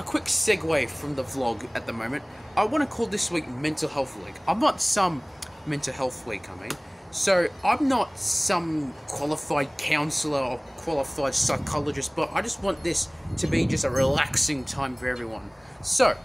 quick segue from the vlog at the moment. I want to call this week Mental Health Week. I'm not some mental health week, I mean. So, I'm not some qualified counselor or qualified psychologist, but I just want this to be just a relaxing time for everyone. So,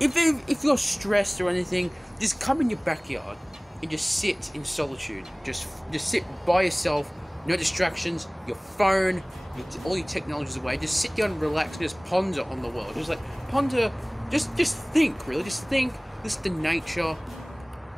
if, if you're stressed or anything, just come in your backyard and just sit in solitude. Just just sit by yourself, no distractions, your phone, your, all your technologies away. Just sit down and relax and just ponder on the world. Just like ponder, just just think really. Just think. Listen to nature,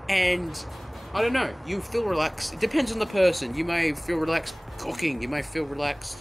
and I don't know. You feel relaxed. It depends on the person. You may feel relaxed cooking. You may feel relaxed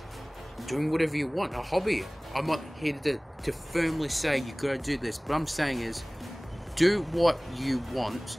doing whatever you want. A hobby. I'm not here to to firmly say you gotta do this. What I'm saying is, do what you want.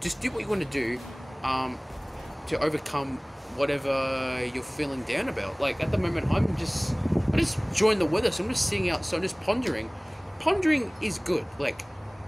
Just do what you want to do, um, to overcome whatever you're feeling down about. Like at the moment, I'm just I just join the weather, so I'm just sitting out, so I'm just pondering. Pondering is good. Like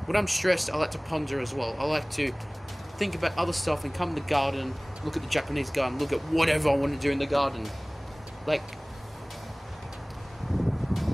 when I'm stressed, I like to ponder as well. I like to think about other stuff and come to the garden, look at the Japanese garden, look at whatever I want to do in the garden. Like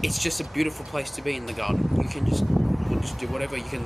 it's just a beautiful place to be in the garden. You can just just do whatever. You can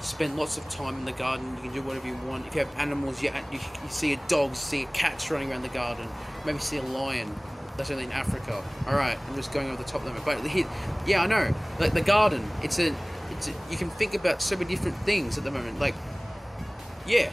spend lots of time in the garden. You can do whatever you want. If you have animals, you, you, you see a dog, see a cat running around the garden. Maybe see a lion. That's only in Africa. All right, I'm just going over the top them. But here, yeah, I know. Like the garden, it's a, it's a, you can think about so many different things at the moment. Like, yeah.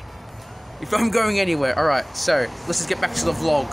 If I'm going anywhere, all right. So let's just get back to the vlog.